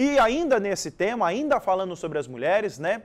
E ainda nesse tema, ainda falando sobre as mulheres, né?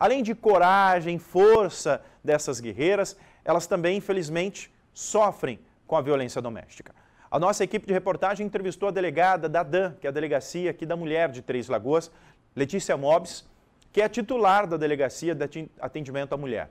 Além de coragem, força dessas guerreiras, elas também, infelizmente, sofrem com a violência doméstica. A nossa equipe de reportagem entrevistou a delegada da DAN, que é a delegacia aqui da mulher de Três Lagoas, Letícia Mobs, que é titular da delegacia de atendimento à mulher.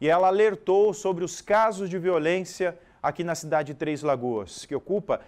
E ela alertou sobre os casos de violência aqui na cidade de Três Lagoas, que ocupa,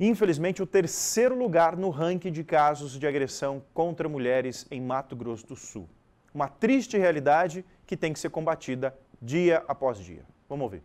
infelizmente, o terceiro lugar no ranking de casos de agressão contra mulheres em Mato Grosso do Sul. Uma triste realidade que tem que ser combatida dia após dia. Vamos ouvir.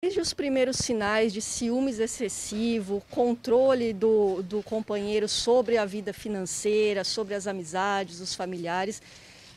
Desde os primeiros sinais de ciúmes excessivo, controle do, do companheiro sobre a vida financeira, sobre as amizades, os familiares,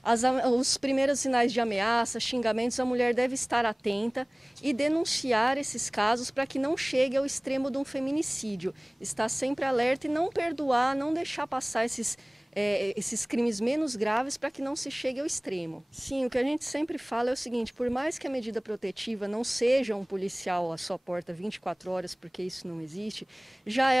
as, os primeiros sinais de ameaça, xingamentos, a mulher deve estar atenta e denunciar esses casos para que não chegue ao extremo de um feminicídio. Estar sempre alerta e não perdoar, não deixar passar esses é, esses crimes menos graves para que não se chegue ao extremo. Sim, o que a gente sempre fala é o seguinte: por mais que a medida protetiva não seja um policial à sua porta 24 horas, porque isso não existe, já é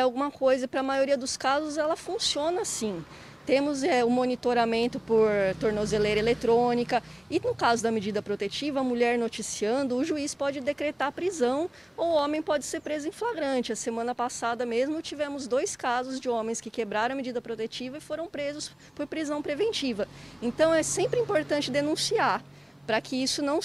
alguma coisa. Para a maioria dos casos, ela funciona assim. Temos é, o monitoramento por tornozeleira eletrônica e, no caso da medida protetiva, a mulher noticiando, o juiz pode decretar prisão ou o homem pode ser preso em flagrante. A semana passada mesmo tivemos dois casos de homens que quebraram a medida protetiva e foram presos por prisão preventiva. Então é sempre importante denunciar para que isso não,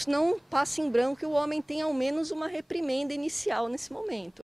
não passe em branco e o homem tenha ao menos uma reprimenda inicial nesse momento.